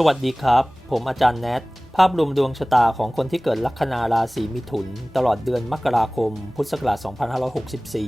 สวัสดีครับ ผมอาจารย์แนท ภาพรวมดวงชะตาของคนที่เกิดลัคนาราศีมิถุน ตลอดเดือนมกราคม พุทธศักราช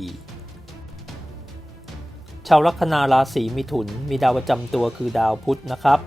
2564 ชาวลัคนาราศีมิถุน มีดาวประจำตัวคือดาวพุธนะครับ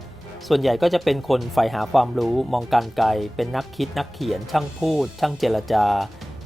ส่วนใหญ่ก็จะเป็นคนใฝ่หาความรู้มองการไกล เป็นนักคิดนักเขียน ช่างพูด ช่างเจรจา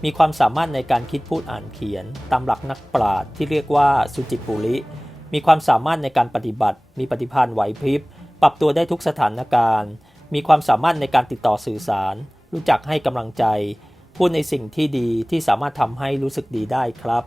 มีความสามารถในการคิดพูดอ่านเขียน ตามหลักนักปราชญ์ที่เรียกว่าสุจิปุริ มีความสามารถในการปฏิบัติ มีปฏิภาณไหวพริบ ปรับตัวได้ทุกสถานการณ์ มีความสามารถในการติดต่อสื่อสาร รู้จักให้กำลังใจ พูดในสิ่งที่ดีที่สามารถทำให้รู้สึกดีได้ครับ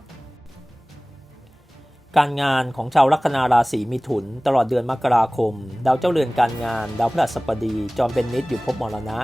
การงานของชาวลัคนาราศีมิถุน ตลอดเดือนมกราคม ดาวเจ้าเรือนการงาน ดาวพฤหัสบดี จอมเป็นนิดอยู่ภพมรณะ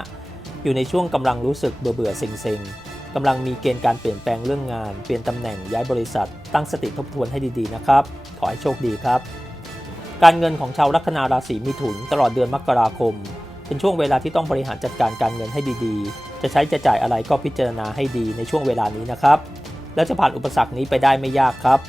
อยู่ในช่วงกำลังรู้สึกเบื่อเบื่อเซ็งเซ็งกำลังมีเกณฑ์การเปลี่ยนแปลงเรื่องงาน เปลี่ยนตำแหน่งย้ายบริษัท ตั้งสติทบทวนให้ดีๆนะครับ ขอให้โชคดีครับ การเงินของชาวลัคนาราศีมิถุนตลอดเดือนมกราคม เป็นช่วงเวลาที่ต้องบริหารจัดการการเงินให้ดีๆ จะใช้จะจ่ายอะไรก็พิจารณาให้ดีในช่วงเวลานี้นะครับ และจะผ่านอุปสรรคนี้ไปได้ไม่ยากครับ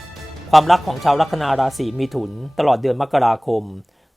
ความรักของชาวลัคนาราศีมิถุนตลอดเดือนมกราคม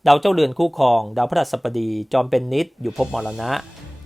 ดาวเจ้าเรือนคู่ครอง ดาวพฤหัสบดี จอมเป็นนิดอยู่ภพมรณะ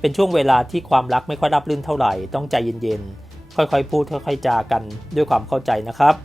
เป็นช่วงเวลาที่ความรักไม่ค่อยราบรื่นเท่าไหร่ต้องใจเย็นๆค่อยๆ พูดค่อยๆจากันด้วยความเข้าใจนะครับ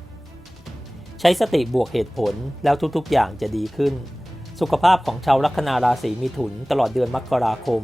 ใช้สติบวกเหตุผลแล้วทุกๆ อย่างจะดีขึ้น สุขภาพของชาวลัคนาราศีมิถุนตลอดเดือนมกราคม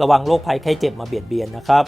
ระวังโรคภัยไข้เจ็บมาเบียดเบียนนะครับ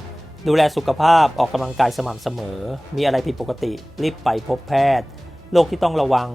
ดูแลสุขภาพออกกำลังกายสม่ำเสมอ มีอะไรผิดปกติรีบไปพบแพทย์ โรคที่ต้องระวัง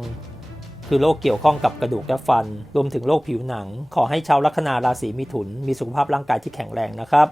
คือโรคเกี่ยวข้องกับกระดูกและฟัน รวมถึงโรคผิวหนัง ขอให้ชาวลัคนาราศีมิถุน มีสุขภาพร่างกายที่แข็งแรงนะครับ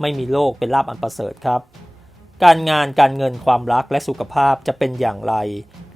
ไม่มีโรคเป็นลาบอันประเสริฐครับ การงานการเงินความรักและสุขภาพจะเป็นอย่างไร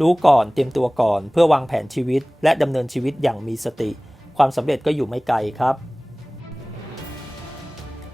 รู้ก่อนเตรียมตัวก่อน เพื่อวางแผนชีวิต และดำเนินชีวิตอย่างมีสติ ความสำเร็จก็อยู่ไม่ไกลครับ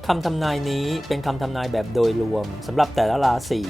คำทำนายนี้เป็นคำทำนายแบบโดยรวมสำหรับแต่ละราศี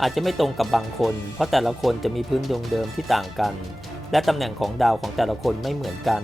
อาจจะไม่ตรงกับบางคน เพราะแต่ละคนจะมีพื้นดวงเดิมที่ต่างกัน และตำแหน่งของดาวของแต่ละคนไม่เหมือนกัน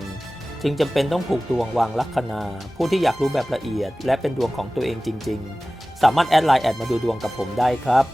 จึงจำเป็นต้องผูกดวงวางลัคนา ผู้ที่อยากรู้แบบละเอียด และเป็นดวงของตัวเองจริง ๆ สามารถแอดไลน์แอดมาดูดวงกับผมได้ครับ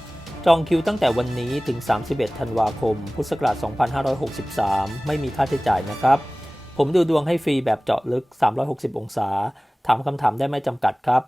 จองคิวตั้งแต่วันนี้ถึง 31 ธันวาคม พุทธศักราช 2563 ไม่มีค่าใช้จ่ายนะครับ ผมดูดวงให้ฟรีแบบเจาะลึก 360 องศา ถามคำถามได้ไม่จำกัดครับ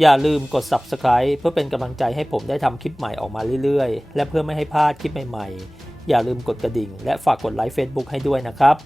อย่าลืมกด subscribe เพื่อเป็นกำลังใจให้ผมได้ทำคลิปใหม่ออกมาเรื่อยๆ และเพื่อไม่ให้พลาดคลิปใหม่ๆ อย่าลืมกดกระดิ่ง และฝากกดไลค์ Facebook ให้ด้วยนะครับ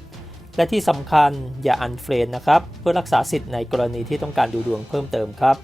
และที่สำคัญอย่าอันเฟรนนะครับ เพื่อรักษาสิทธิ์ในกรณีที่ต้องการดูดวงเพิ่มเติมครับ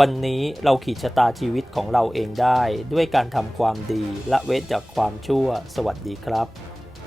วันนี้เราขีดชะตาชีวิตของเราเองได้ ด้วยการทำความดีละเว้นจากความชั่ว สวัสดีครับ